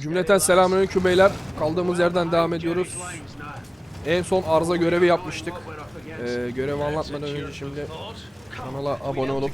Cümleten selamünaleyküm beyler. Kaldığımız yerden devam ediyoruz. En son arıza görevi yapmıştık. Ee, görevi anlatmadan önce şimdi kanala abone olup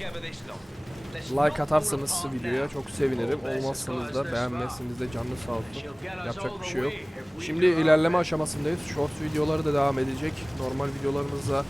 like atarsanız videoya çok sevinirim. Olmazsanız da beğenmezseniz de canlı sağ. Yapacak bir şey yok. Şimdi ilerleme aşamasındayız. Short videoları da devam edecek. Normal videolarımızda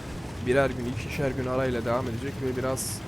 birer gün, ikişer gün arayla devam edecek ve biraz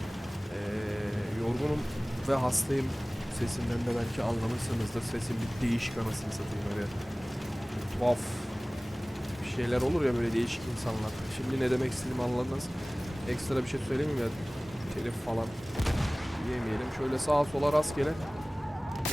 eee, yorgunum ve hastayım. Sesimden de belki anlamışsınızdır. Sesim bir değişik anasını satayım öyle. Tuhaf bir şeyler olur ya böyle değişik insanlar. Şimdi ne demek istediğimi anladınız. Ekstra bir şey söyleyeyim ya. Telif falan yemeyelim. Şöyle sağa sola rastgele.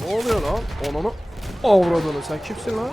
Ne oluyor lan? Onunu avradını sen kimsin lan?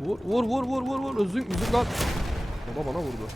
Vur vur vur vur vur vur üzüm üzüm lan. O da bana vurdu.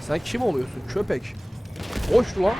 Sen kim oluyorsun köpek? Hoş lan.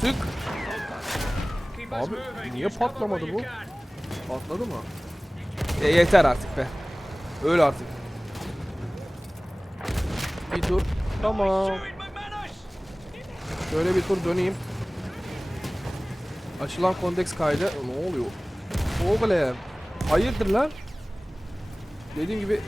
Sık. Abi niye patlamadı bu? Patladı mı? E yeter artık be. Öl artık. Bir dur. Tamam. Şöyle bir tur döneyim. Açılan konteks kaydı. Ne oluyor? Oğlum. Hayırdır lan? Dediğim gibi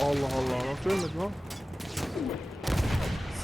Allah Allah nasıl ölmedi lan?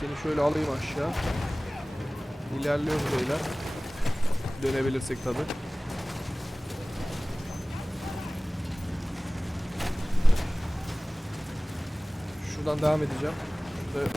Seni şöyle alayım aşağı. İlerliyoruz beyler. Dönebilirsek tabi. Şuradan devam edeceğim. Şurada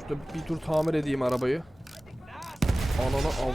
Şurada bir tur tamir edeyim arabayı. Ananı al.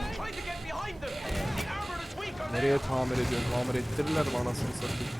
Nereye tamir ediyorsun? Tamir ettirirler mi anasını satayım?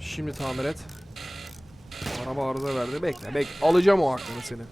Şimdi tamir et. Araba arıza verdi. Bekle bekle. Alacağım o aklını senin.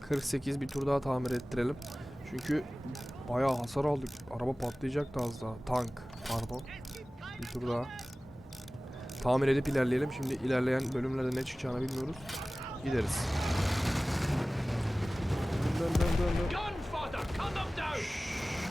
48 bir tur daha tamir ettirelim. Çünkü bayağı hasar aldık. Araba patlayacaktı az daha. Tank pardon. Bir tur daha. Tamir edip ilerleyelim. Şimdi ilerleyen bölümlerde ne çıkacağını bilmiyoruz. Gideriz. Dön dön dön dön.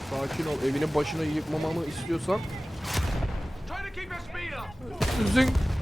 Sakin ol. Evinin başına yıkmamamı istiyorsan Try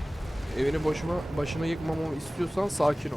Evini başıma başına yıkmamamı istiyorsan sakin ol.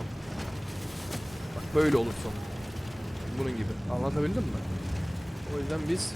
Bak böyle olur sonra. Bunun gibi. Anlatabildim mi? O yüzden biz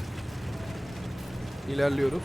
ilerliyoruz.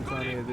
Bir tane yedi.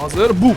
Hazır bu.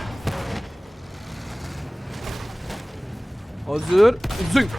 Hazır. Üzün.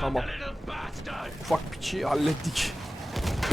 Tamam. Ufak piçi hallettik.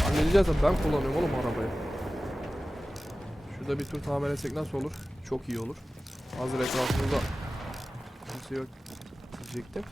Halledeceğiz de ben kullanıyorum oğlum arabayı. Şurada bir tur tamir etsek nasıl olur? Çok iyi olur. Hazır etrafımızda kimse yok diyecektim.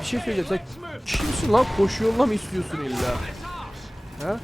Bir şey söyleyeceğim sen kimsin lan? Koşu yoluna mı istiyorsun illa? He?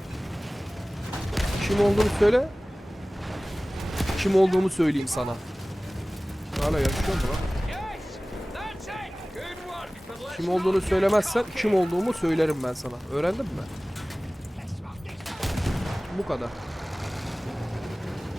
Kim olduğunu söyle. Kim olduğumu söyleyeyim sana. Hala yaşıyor mu lan? Kim olduğunu söylemezsen kim olduğumu söylerim ben sana. Öğrendin mi? Bu kadar.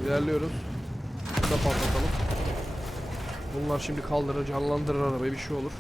İlerliyoruz. Burada patlatalım. Bunlar şimdi kaldırır, canlandırır arabayı bir şey olur.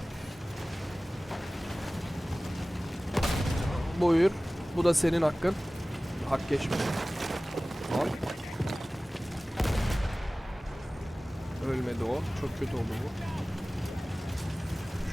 Buyur. Bu da senin hakkın. Hak geçme. Al. Ölmedi o. Çok kötü oldu bu.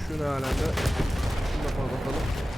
Şu ne alemde? Şunu da patlatalım.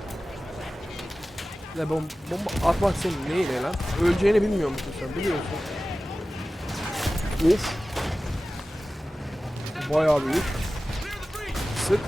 Ne bom bomba atmak senin neyine lan? Öleceğini bilmiyor musun sen? Biliyorsun. Of. Bayağı büyük. Sık.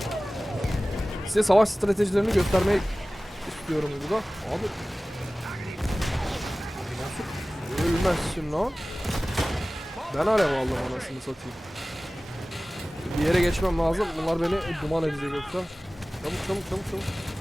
Size savaş stratejilerini göstermek istiyorum burada. Abi. Nasıl ölmezsin lan? Ben alev aldım anasını satayım. Bir yere geçmem lazım. Bunlar beni duman edecek yoksa. Çabuk çabuk çabuk çabuk.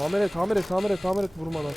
Tamir et, tamir et, tamir et, tamir et vurmadan.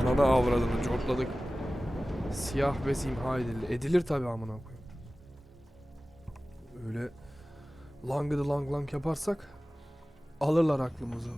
Ananı avradını cortladık. Siyah ve imha edildi. Edilir tabi amına koyayım. Öyle langıdı lang lang yaparsak alırlar aklımızı.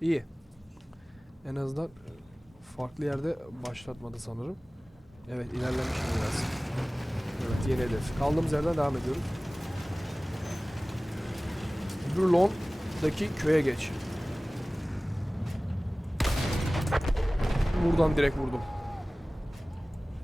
İyi. En azından farklı yerde başlatmadı sanırım. Evet ilerlemişim biraz. Evet yeni hedef. Kaldığımız yerden devam ediyoruz. Burlon'daki köye geç. Buradan direkt vurdum.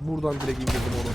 Buradan direkt indirdim onu.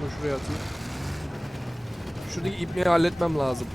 Bunu şuraya atayım. Şuradaki ipneyi halletmem lazım.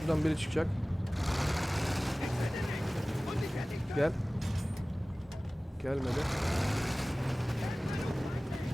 Şuradan biri çıkacak. Gel. Gelmedi.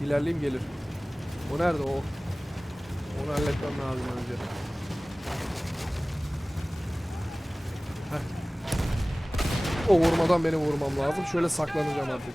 İlerleyeyim gelir. O nerede o? Onu halletmem lazım önce. Heh. O vurmadan beni vurmam lazım. Şöyle saklanacağım artık.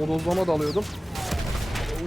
Bodozlama dalıyordum.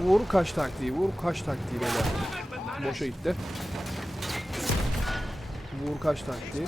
Vur kaç taktiği, vur kaç taktiği böyle. Boşa gitti. Vur kaç taktiği.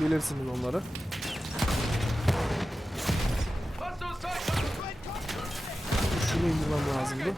Bilirsiniz onları. Şunu indirmem lazımdı.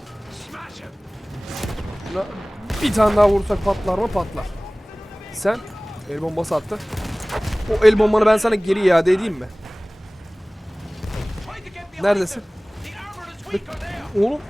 Şuna bir tane daha vursak patlar mı? Patlar. Sen el bombası attı. O el bombanı ben sana geri iade edeyim mi? Neredesin? Oğlum.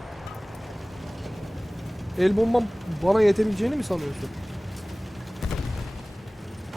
El bombam bana yetebileceğini mi sanıyorsun?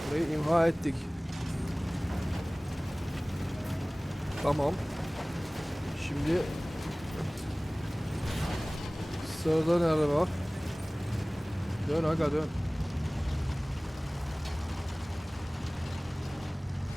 Burayı imha ettik. Tamam. Şimdi sırada nerede var? Dön aga dön.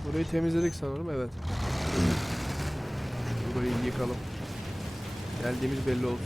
Burayı temizledik sanırım evet. Burayı yıkalım. Geldiğimiz belli olsun.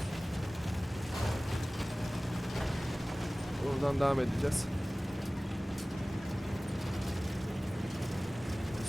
Oradan devam edeceğiz.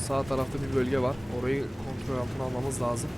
Sağ tarafta bir bölge var. Orayı kontrol altına almamız lazım.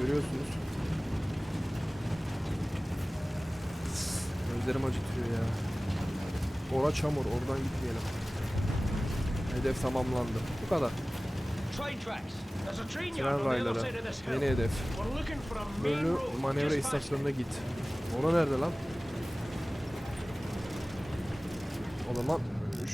Görüyorsunuz. Gözlerim acıtıyor ya. Ora çamur, oradan gitmeyelim. Hedef tamamlandı. Bu kadar. Tren rayları. Yeni hedef. Bölü manevra istasyonuna git. Ona nerede lan? O zaman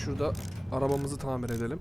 şurada arabamızı tamir edelim.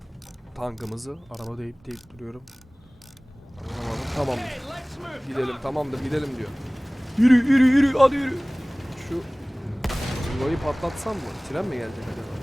Tankımızı. Araba deyip deyip duruyorum. Anlamadım. Move. Gidelim. Tamamdır. Gidelim diyor. Yürü yürü yürü. Hadi yürü. Şu yuvayı patlatsam mı? Tren mi gelecek acaba?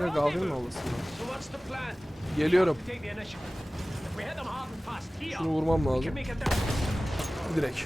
The gavur mu rendezvous. alırsınlar? So what's the plan? Geliyorum. Şunu vurmam lazım. Direkt.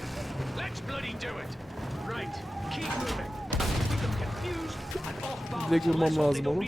Direkt vurmam lazım onu.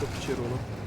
Çok içeri onu.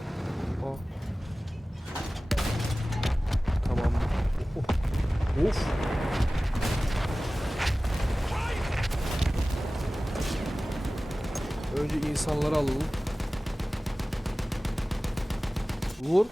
Of. Önce insanları alalım. Vur.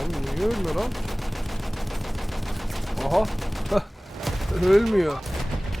Oğlum niye ölmüyor lan? Aha. Ölmüyor.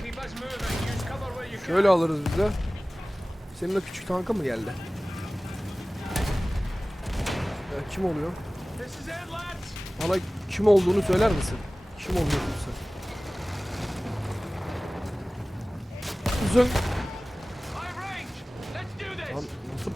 Keep us moving. Use cover where you can. Şöyle alırız biz de. Senin o küçük tanka mı geldi? Ya kim oluyor? Bana kim olduğunu söyler misin? Kim oluyorsun sen? Uzun. Lan nasıl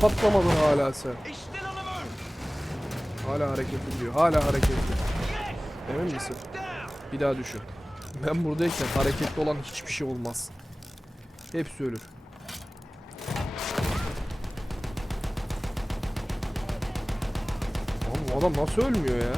patlamadın hala sen? Hala hareketli diyor. Hala hareketli. Emin misin? Bir daha düşün. Ben buradayken hareketli olan hiçbir şey olmaz. Hepsi ölür. Oğlum bu adam nasıl ölmüyor ya?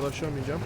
Ulaşamayacağım.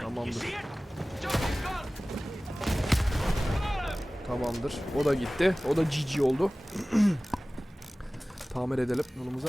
Tamamdır. Tamamdır. O da gitti. O da GG oldu. Tamir edelim yolumuza.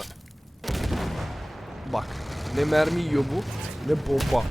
Bak. Ne mermi yiyor bu ne bomba.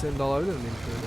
Seni de alabilir miyim şöyle?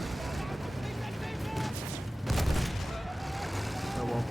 Tamam.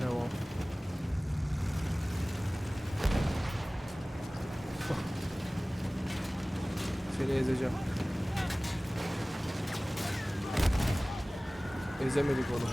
Tamam. Seni ezeceğim. Ezemedik onu.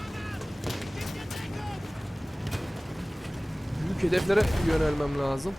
Büyük hedeflere yönelmem lazım.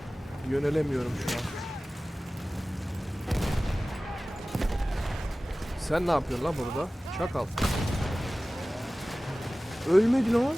Yönelemiyorum şu an. Sen ne yapıyorsun lan burada? Çakal. Ölmedi lan.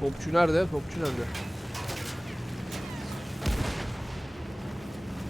Topçu nerede? Topçu nerede?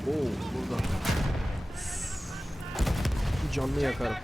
Oo burada. Bir canlı yakarım.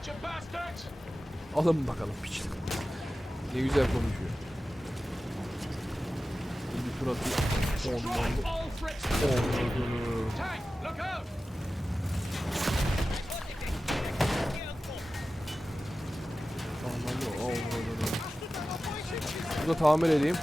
Alın bakalım piçlik. Ne güzel konuşuyor. Bir tur atayım. Ondan Drive Burada tamir edeyim.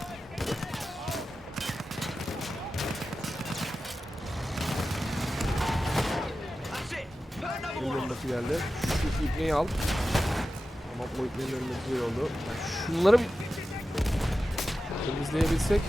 Bombası geldi. Şu ipneyi al. Tamam o ipnenin önünde güzel oldu. Yani şunları bir temizleyebilsek.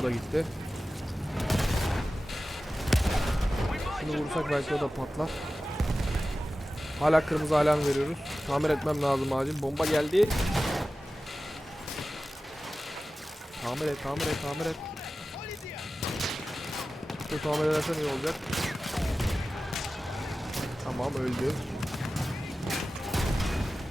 O da gitti. Şunu vursak belki o da patlar. Hala kırmızı alarm veriyoruz. Tamir etmem lazım acil. Bomba geldi. Tamir et, tamir et, tamir et. Bu tamir edersen iyi olacak. Tamam öldü.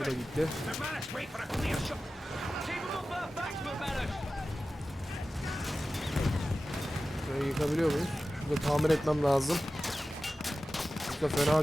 Bu da gitti. Şurayı yıkabiliyor muyuz? Şurada tamir etmem lazım. Burada fena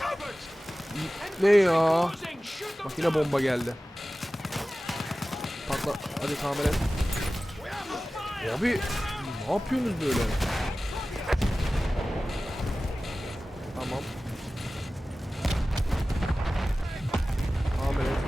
Edwards. Ne ya? Bak yine bomba geldi. Patla. Hadi tamir et. Abi ne yapıyorsunuz böyle? Tamam. Tamir et.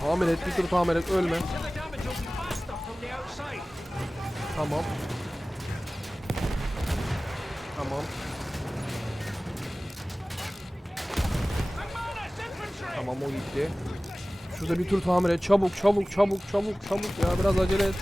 Tamir et, bir tur tamir et, ölme. So the damage will be faster from the outside. Tamam. Tamam. Tamam o gitti. Şurada bir tur tamir et. Çabuk çabuk çabuk çabuk çabuk ya biraz acele et.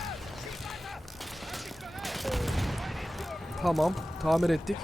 Tamam tamir ettik.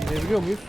Gidebiliyor muyuz?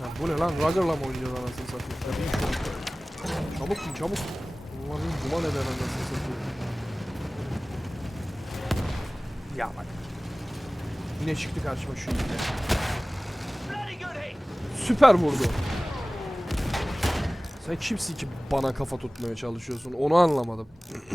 Ha, bu ne lan? Rugger'la mı oynayacağız anasını satayım? Ya bin şunu. Çabuk bin çabuk. Umarım duman eder anasını satayım. Ya bak. Yine çıktı karşıma şu yine. Süper vurdu. Sen kimsin ki bana kafa tutmaya çalışıyorsun? Onu anlamadım.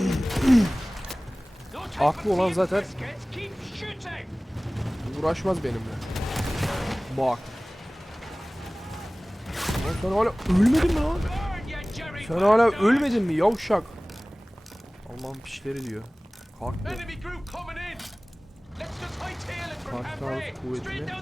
For olan zaten-. Uğraşmaz benimle. Bak. Lan sen hala ölmedin mi lan? Sen hala ölmedin mi yavşak? Allah'ın pişleri diyor. Kalktı.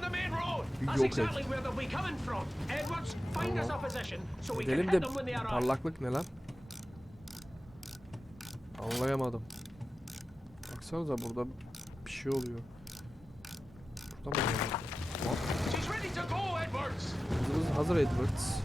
Main road. Bir yok et. exactly where they'll be coming from. Edwards, find us a position so we can Gidelim de parlaklık ne lan? Anlayamadım. Baksanıza burada bir şey oluyor. Burada mı? Hızımız hazır Edwards.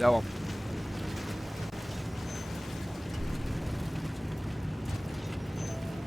Devam.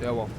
Devam.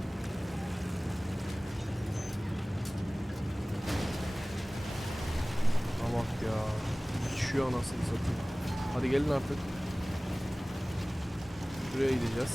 Bak ya. Düşüyor anasını satayım. Hadi gelin artık. Şuraya gideceğiz.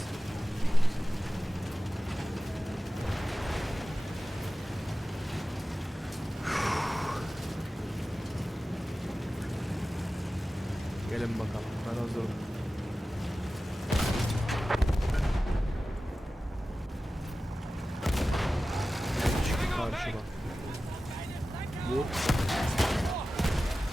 Gelin bakalım. Ben hazırım.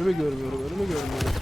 Önümü görmüyorum, önümü görmüyorum.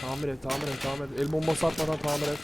Tamir et, tamir et, tamir et. El bombası atmadan tamir et.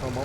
Tamam.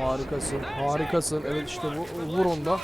Harikasın, harikasın. Evet işte bu. Vur onda.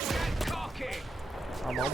Tamam.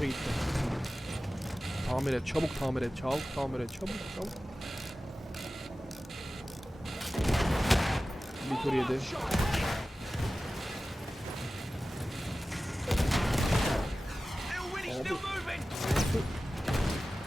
Boşa gitti. Tamir et, çabuk tamir et, çabuk tamir et, çabuk çabuk. Bir tur yedi.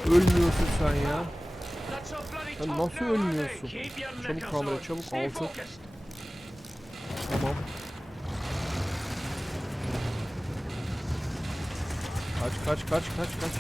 Ölmüyorsun sen ya. Sen nasıl ölmüyorsun? Çabuk tamir et, çabuk, altı. Tamam. Kaç kaç kaç kaç.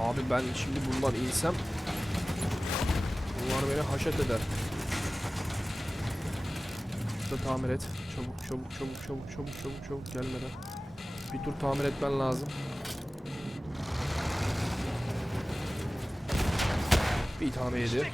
Abi ben şimdi bundan insem Bunlar beni haşet eder. Şurada tamir et. Çabuk çabuk çabuk çabuk çabuk çabuk çabuk gelmeden. Bir tur tamir etmen lazım. Bir tane yedi.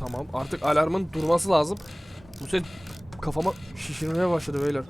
Tamam. Artık alarmın durması lazım. Bu ses kafama şişirmeye başladı beyler.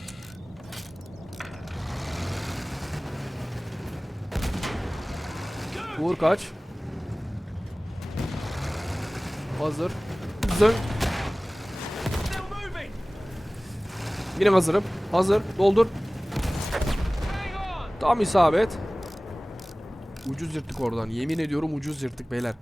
Uğur kaç. Hazır. Moving. Yine hazırım. Hazır. Doldur. Tam isabet. Ucuz yırttık oradan. Yemin ediyorum ucuz yırttık beyler.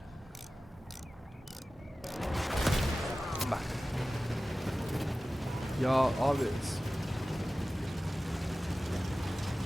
Ya abi.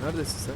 Neredesin sen?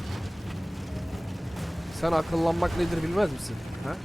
Sen akıllanmak nedir bilmez misin? Ha?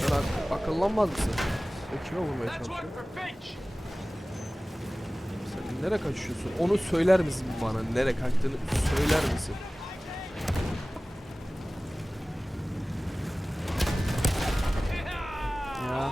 Sen ak- akıllanmaz mısın? Sen kime vurmaya Finch. Sen nereye kaçıyorsun? Onu söyler misin bana? Nereye kaçtığını söyler misin? Ya.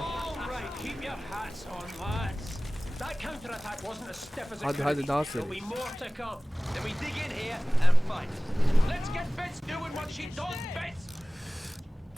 Hadi, hadi, daha seri. be more to come. Then we dig in here and fight. Let's get Bits doing what she does best.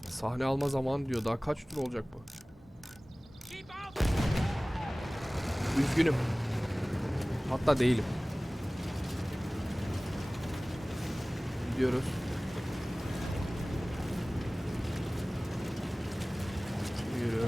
Sahne alma zamanı diyor. Daha kaç tur olacak bu? Üzgünüm. Hatta değilim. Gidiyoruz. Yürü.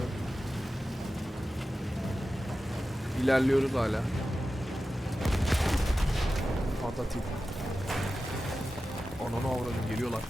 İlerliyoruz hala. Patlatayım. Ananı avradım geliyorlar.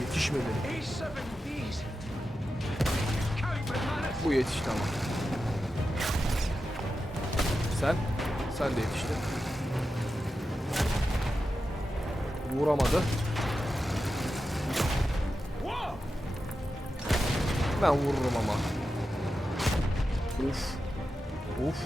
Yetişmedi. A7Ds. Count with manners. Bu yetişti ama. Sen? Sen de yetiştin. Vuramadı. Ben vururum ama. With manners.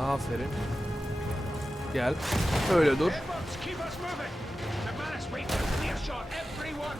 Aferin. Gel. Öyle dur.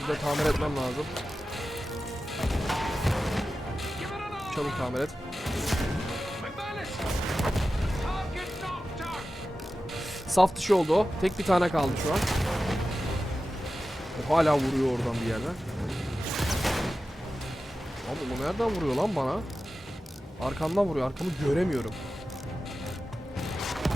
Burada tamir etmem lazım. Çabuk tamir et. Saf dışı oldu o. Tek bir tane kaldı şu an. O hala vuruyor oradan bir yerden. Abi bu nereden vuruyor lan bana? Arkamdan vuruyor. Arkamı göremiyorum.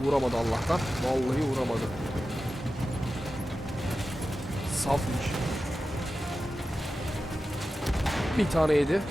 Vuramadı Allah'tan. Vallahi vuramadı. Safmış. Bir tane yedi.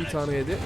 Bir tane yedi.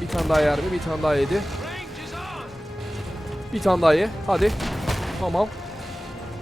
Bir tane daha yer mi? Bir tane daha yedi. Bir tane daha ye. Hadi. Tamam.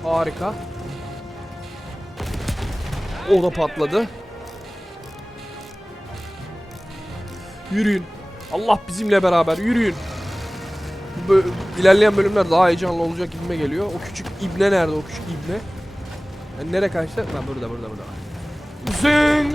Harika. O da patladı. Yürüyün. Allah bizimle beraber yürüyün. Bu ilerleyen bölümler daha heyecanlı olacak gibime geliyor. O küçük ibne nerede o küçük ibne? Yani nereye kaçtı? Ha burada burada burada. Zing!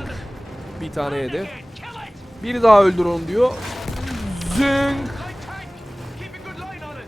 Bir tane yedi. Biri daha öldür onu diyor. İt.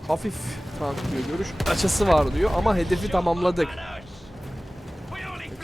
Hafif tank diyor. Görüş açısı var diyor ama hedefi tamamladık.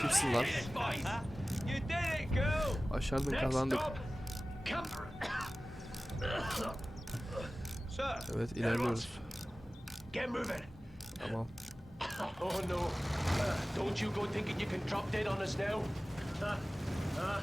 Kimsin lan? did it, Evet ilerliyoruz. Get moving. Tamam. Oh no. Don't you go thinking you can drop dead on us now.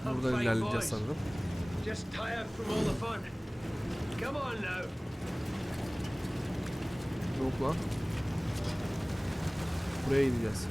Buradan ilerleyeceğiz sanırım. Just tired from all the fun. Come on now. Yok lan. Buraya gideceğiz.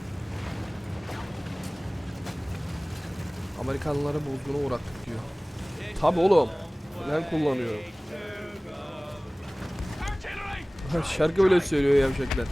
Amerikanlıları bozguna uğrattık diyor. Tabi oğlum. Ben kullanıyorum. Şarkı bile söylüyor yavşaklar.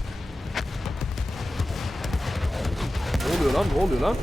Ne oluyor lan? Ne oluyor lan?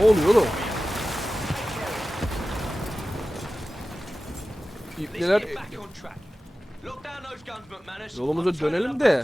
Ne oluyor oğlum? İpneler. Yolumuza dönelim de.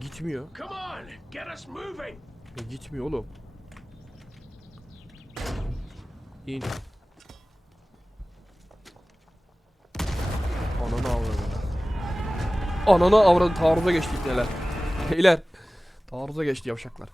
gitmiyor. E, gitmiyor oğlum. İn. Ananı avradı. Ananı avradı. Taarruza geçti neler. Beyler. Taarruza geçti yavşaklar.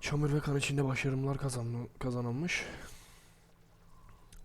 Çamur ve kan içinde başarımlar kazan kazanılmış.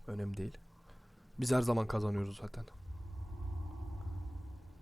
Önemli değil. Biz her zaman kazanıyoruz zaten.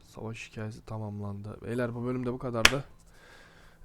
Savaş hikayesi tamamlandı. Beyler bu bölümde bu kadardı.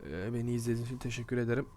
Ee, beni izlediğiniz için teşekkür ederim.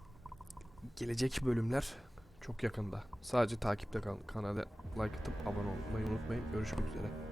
Gelecek bölümler çok yakında. Sadece takipte kalın. Kanala like atıp abone olmayı unutmayın. Görüşmek üzere.